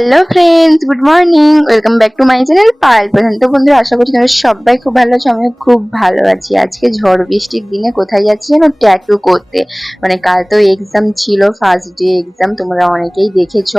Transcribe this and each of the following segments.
Hello friends good morning welcome back to my channel Payel Pradhan তো বন্ধুরা আশা করছি তোমরা সবাই খুব ভালো আছো আমিও খুব ভালো আছি। আজকে ঝড় বৃষ্টির দিনে কোথায় যাচ্ছি যেন ট্যাটু করতে? মানে কাল তো এক্সাম ছিল ফার্স্ট ডে এক্সাম তোমরা অনেকেই দেখেছ।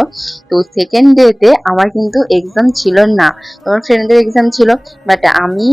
তো সেকেন্ড ডেতে আমার কিন্তু এক্সাম ছিল না। তোমার ফ্রেন্ডদের এক্সাম ছিল বাট আমি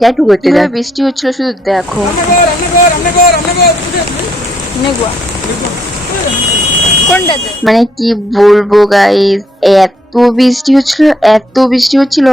ট্যাটু করতে যাই বৃষ্টি হচ্ছিল শুধু দেখো। মানে কি বলব গাইস এত বৃষ্টি হচ্ছিল, এত বৃষ্টি হচ্ছিল,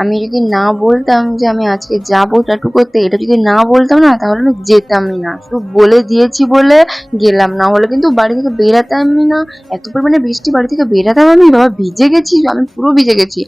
আমি যদি না বলতাম যে আমি আজকে যাব টাটু করতে এটা যদি না বলতাম না, তাহলে আমি যেতামই না। শুধু বলে দিয়েছি বলে গেলাম, না হলে কিন্তু বাড়ি থেকে বেরাতামই না, এত পরিমাণে বৃষ্টি বাড়ি থেকে বেরাতাম আমি, বাবা ভিজে গেছি, আমি পুরো ভিজে গেছি।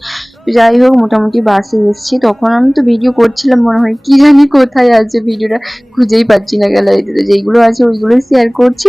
যাই হোক, মোটামুটি বাসে এসেছি, তখন আমি তো ভিডিও করছিলাম, মনে হয় কি জানি কোথায় আছে ভিডিওটা খুঁজেই পাচ্ছি না গ্যালারিতে যেইগুলো আছে ওইগুলোই শেয়ার করছি।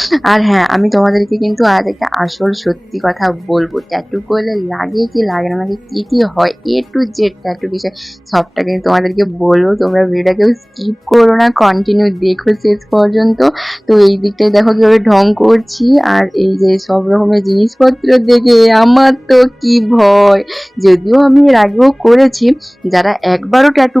আর হ্যাঁ আমি তোমাদেরকে কিন্তু আজ একটা আসল সত্যি কথা বলব ট্যাটু করলে লাগে কি লাগে না? লাগে কি কি হয়? এ টু জেড ট্যাটু বিষয়। সবটা কিন্তু তোমাদেরকে বলব, তোমরা ভিডিওটাকেও স্কিপ করো না কন্টিনিউ দেখো শেষ পর্যন্ত। তো এই দিকটায় দেখো কীভাবে ঢং করছি, আর এই যে সব রকমের জিনিসপত্র দেখে আমার তো কি ভয়। যদিও আমি এর আগেও করেছি, যারা একবারও ট্যাটু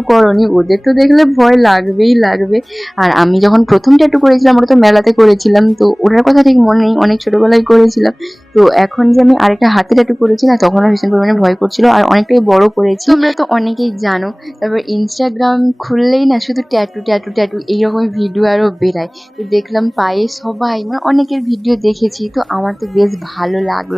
করনি, ওদের তো দেখলে ভয় লাগবেই লাগবে। আর আমি যখন প্রথম ট্যাটু করেছিলাম, ওটা তো মেলাতে করেছিলাম, তো ওটার কথা ঠিক মনে নেই, অনেক ছোটবেলায় করেছিলাম। তো এখন যে আমি আরেকটা হাতে ট্যাটু করেছি না, তখন ভীষণ পরিমাণে ভয় করছিল আর অনেকটাই বড় করেছি। তোমরা তো অনেকেই জানো, তারপর ইনস্টাগ্রাম খুললেই না শুধু ট্যাটু ট্যাটু ট্যাটু এইরকম ভিডিও আরও বেরায়। তো দেখলাম পায়ে সবাই মানে অনেকের ভিডিও দেখেছি, তো আমার তো বেশ ভালো লাগল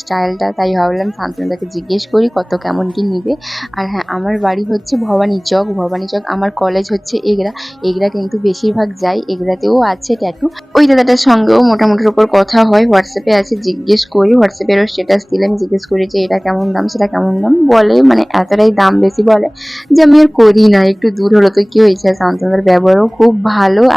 স্টাইলটা তাই ভাবলাম শান্তনুদাকে জিজ্ঞেস করি কত কেমন কি নিবে। আর হ্যাঁ আমার বাড়ি হচ্ছে ভবানী চক ভবানী চক আমার কলেজ হচ্ছে এগরা। এগরা কিন্তু বেশিরভাগ যাই এগরাতেও আছে ট্যাটু ওই দাদাটার সঙ্গেও মোটামুটির ওপর কথা হয়, হোয়াটসঅ্যাপে আছে, জিজ্ঞেস করি, হোয়াটসঅ্যাপেরও স্ট্যাটাস দিলে আমি জিজ্ঞেস করি এটা কেমন দাম, সেটা কেমন দাম বলে মানে এতটাই দাম বেশি বলে যে আমি আর করি না, একটু দূর হলো তো কি হয়েছে? শান্তনুদার ব্যবহারও খুব ভালো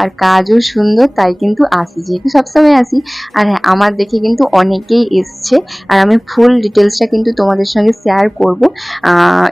আর কাজও সুন্দর, তাই কিন্তু আসি, যেহেতু সবসময় আসি। আর হ্যাঁ আমার দেখে কিন্তু অনেকেই এসছে আর আমি ফুল ডিটেলসটা কিন্তু তোমাদের সঙ্গে শেয়ার করব।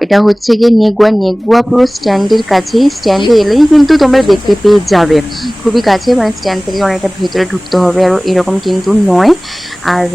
এটা হচ্ছে গিয়ে নেগুয়া নেগুয়া পুরো স্ট্যান্ডের কাছেই স্ট্যান্ডে এলেই কিন্তু তোমরা দেখতে পেয়ে যাবে। খুবই কাছে মানে স্ট্যান্ড থেকে অনেকটা ভেতরে ঢুকতে হবে, আর এরকম কিন্তু নয়। আর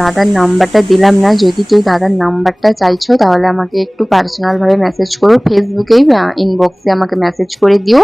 দাদার নাম্বারটা দিলাম না, যদি কেউ দাদার নাম্বারটা চাইছো, তাহলে আমাকে একটু পার্সোনালভাবে মেসেজ করো। ফেসবুকেই ইনবক্সে আমাকে মেসেজ করে দিও।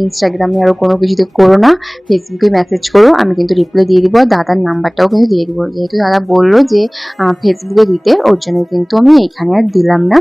ইনস্টাগ্রামে আরও কোনো কিছুতে করো না। ফেসবুকে মেসেজ করো, আমি কিন্তু রিপ্লাই দিয়ে দিব। দাদার নাম্বারটাও কিন্তু দিয়ে দিব। যেহেতু দাদা বলল যে ফেসবুকে দিতে, ওর জন্য কিন্তু আমি এখানে আর দিলাম না।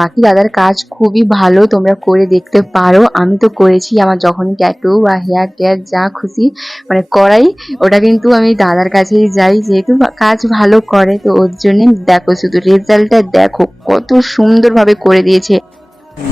বাকি দাদার কাজ খুবই ভালো, তোমরা করে দেখতে পারো। আমি তো করেছি, আমার যখনই ট্যাটু বা হেয়ার টেয়ার যা খুশি মানে করাই, ওটা কিন্তু আমি দাদার কাছেই যাই। যেহেতু কাজ ভালো করে, তো ওর জন্যে দেখো শুধু রেজাল্টটা দেখো কত সুন্দরভাবে করে দিয়েছে।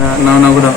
না না না ঘুরাও।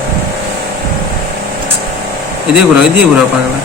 এদিকে ঘুরাও এদিকে ঘুরাও পাগলা।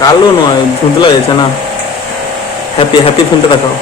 কালো নয় ফুলতে লাগছে না। হ্যাপি হ্যাপি ফুলতে দেখাও।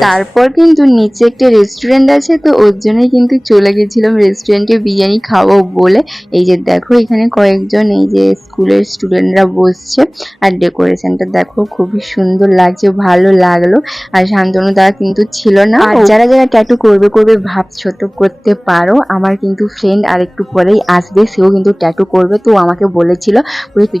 তারপর কিন্তু নিচে একটা রেস্টুরেন্ট আছে তো ওর জন্যই কিন্তু চলে গেছিলাম রেস্টুরেন্টে বিরিয়ানি খাব বলে। এই যে দেখো এখানে কয়েকজন এই যে স্কুলের স্টুডেন্টরা বসছে আর ডেকোরেশনটা দেখো খুবই সুন্দর লাগছে ভালো লাগল। আর শান্তনু দ্বারা কিন্তু ছিল না। আর যারা যারা ট্যাটু করবে করবে ভাবছ তো করতে পারো। আমার কিন্তু ফ্রেন্ড আর একটু পরেই আসবে সেও কিন্তু ট্যাটু করবে। তো আমাকে বলেছিল বলে তুই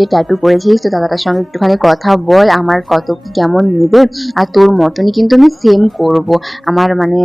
যে ট্যাটু করেছিস তো দাদাটার সঙ্গে একটুখানি কথা বল আমার কত কি কেমন নেবে? আর তোর মতনই কিন্তু আমি সেম করব। আমার মানে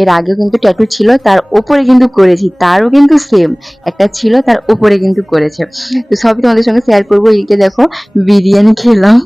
এর আগেও কিন্তু ট্যাটু ছিল, তার ওপরে কিন্তু করেছি, তারও কিন্তু সেম একটা ছিল, তার ওপরে কিন্তু করেছে। তো সবই তোমাদের সঙ্গে শেয়ার করব। এইটা দেখো, বিরিয়ানি খেলাম।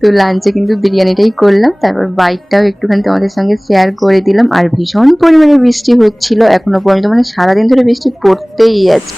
তো লাঞ্চে কিন্তু বিরিয়ানিটাই করলাম, তারপর বাইকটাও একটুখানি তোমাদের সঙ্গে শেয়ার করে দিলাম। আর ভীষণ পরিমাণে বৃষ্টি হচ্ছিল, এখনও পর্যন্ত মানে সারাদিন ধরে বৃষ্টি পড়তেই আছে।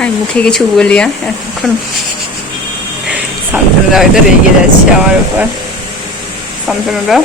আমি মুখে কিছু বলি এখন শান্তনুদা হয়তো রেগে যাচ্ছে আমার উপর। শান্তনুদা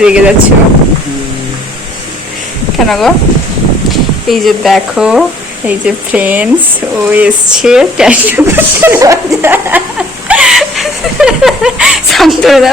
রেগে যাচ্ছে। কেন গো? এই যে দেখো, এই যে ফ্রেন্ডস ও এসছে ট্যাটু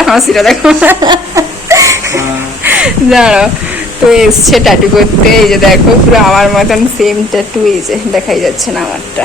হাসিটা দেখো। দাঁড়াও, তো এসছে ট্যাটু করতে। এই যে দেখো, পুরো আমার মতন সেম ট্যাটু এই যে দেখাই যাচ্ছে না আমারটা।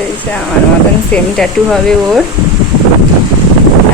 এই যে আমার মতন সেম ট্যাটু হবে ওর।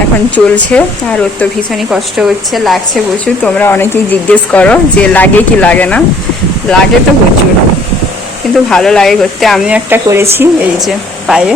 এখন চলছে, আর ওর তো ভীষণই কষ্ট হচ্ছে, লাগছে প্রচুর। তোমরা অনেকেই জিজ্ঞেস করো যে লাগে কি লাগে না। লাগে তো প্রচুর, কিন্তু ভালো লাগে করতে। আমিও একটা করেছি, এই যে পায়ে।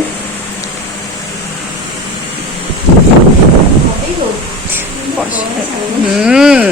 হুম,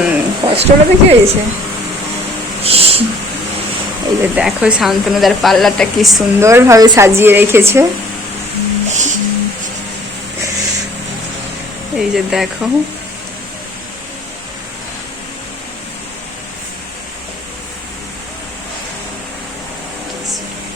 কষ্ট হলে কি হয়েছে? এই যে দেখো শান্তনুদার পাল্লাটা কি সুন্দরভাবে সাজিয়ে রেখেছে। এই যে দেখো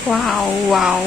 ওয়াও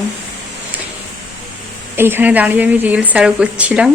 এইখানে দাঁড়িয়ে আমি রিলস আরও করছিলাম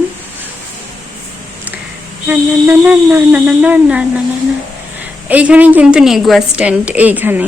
এইখানেই কিন্তু নেগুয়া স্ট্যান্ড এইখানে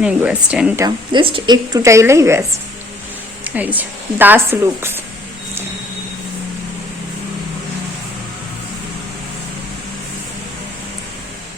নেগুয়া স্ট্যান্ডটা জাস্ট একটু টাইলেই ব্যাস দাস লুকস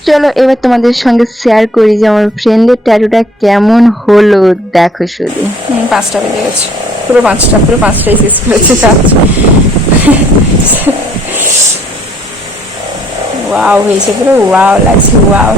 চলো, এবার তোমাদের সঙ্গে শেয়ার করি যে আমার ফ্রেন্ডের ট্যাটুটা কেমন হলো। দেখো শুধু। পাঁচটা বেজে গেছে। পুরো পাঁচটা, পুরো পাঁচটাই শেষ করেছে। ওয়াও হয়েছে পুরো। ওয়াও লাগছে ওয়াও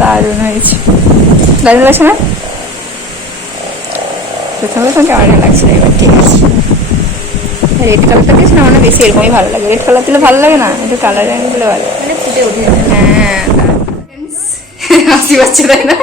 দারুণ হয়েছে। দারুণ লাগছে না? প্রথমে তো কেমন লাগছে এবার ঠিক আছে। রেড কালারটা দিয়েছে না আমার বেশি এরকমই ভালো লাগে। রেড কালার দিলে ভালো লাগে না? একটু কালার দিলে ভালো লাগে। ফুটে ওঠে হ্যাঁ হাসি পাচ্ছে তাই না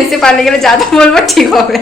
এসে পারলে গেলে যা তা বলব ঠিক হবে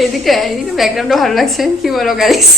এইদিকে এইদিকে ব্যাকগ্রাউন্ডটা ভালো লাগছে কি বলো গাইস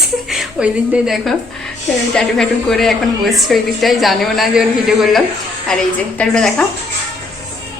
ওই দিকটাই দেখো ট্যাটু ফ্যাটু করে এখন বসছে ওই দিকটাই জানেও না যে ওর ভিডিও করলাম আর এই যে ট্যাটুটা দেখা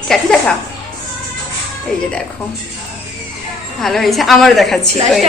ট্যাটু দেখা এই যে দেখো ভালো হয়েছে আমারও দেখাচ্ছি। ওই-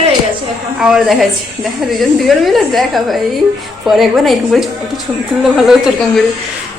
আমার দেখাচ্ছি। দেখা দুজন দুজন মিলে দেখা ভাই। পরে একবার না এরকম করে একটু ছবি তুললে ভালো হতো এরকম করে।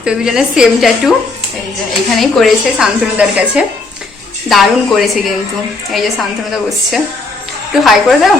তো দুজনের সেম ট্যাটু এই যে এইখানেই করেছে শান্তনুদার কাছে। দারুণ করেছে কিন্তু। এই যে শান্তনুদা বসছে। একটু হাই করে দাও।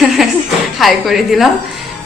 হাই করে দিলাম।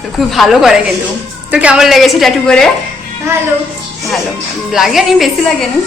তো খুব ভালো করে কিন্তু। তো কেমন লেগেছে ট্যাটু করে? ভালো। ভালো। লাগেনি বেশি লাগেনি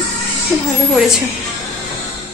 খুব ভালো করেছে।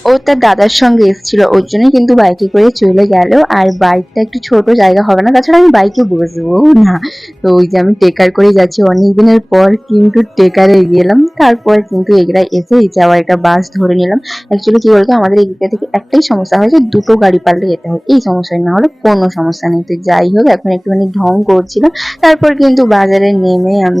ও তার দাদার সঙ্গে এসেছিল। ওর জন্যই কিন্তু বাইকে করে চলে গেল। আর বাইকটা একটু ছোট জায়গা হবে না, তাছাড়া আমি বাইকে বসবো না। তো ওই যে আমি টেকার করে যাচ্ছি। অনেক দিনের পর কিন্তু টেকারে গেলাম তারপর কিন্তু এগরা এসে এই যে একটা বাস ধরে নিলাম। অ্যাকচুয়ালি কি বলতো, আমাদের এই দিকটা থেকে একটাই সমস্যা হয় যে দুটো গাড়ি পাল্টে যেতে হয়। এই সমস্যা না হলে কোনো সমস্যা নেই। তো যাই হোক, এখন একটুখানি ঢং করছিলাম। তারপর কিন্তু বাজারে নেমে আমি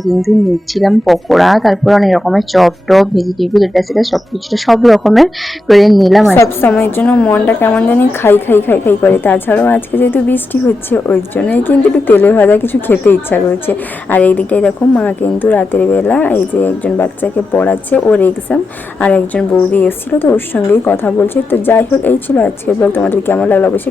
কিন্তু নিচ্ছিলাম পকোড়া। তারপর অনেক রকমের চপ টপ, ভেজিটেবল, এটা সেটা সব কিছুটা সব রকমের করে নিলাম সব সময়ের জন্য মনটা কেমন জানি খাই খাই খাই খাই করে। তাছাড়াও আজকে যেহেতু বৃষ্টি হচ্ছে, ওই জন্যই কিন্তু একটু তেলে ভাজা কিছু খেতে ইচ্ছা করছে। আর এই দিকটাই দেখো মা কিন্তু রাতের বেলা এই যে একজন বাচ্চাকে পড়াচ্ছে, ওর এক্সাম আর একজন বৌদি এসেছিল তো ওর সঙ্গেই কথা বলছে। তো যাই হোক, এই ছিল আজকের ব্লগ তোমাদের কেমন লাগল অবশ্যই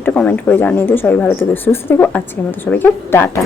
একটা কমেন্ট করে জানিয়ে দিও। সবাই ভালো থেকো, সুস্থ থেকো। আজকের মতো সবাইকে টাটা।